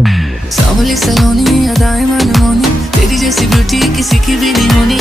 सावली सलोनी अदाएँ मनमोनी तेरी जैसी ब्यूटी किसी की भी नहीं होनी।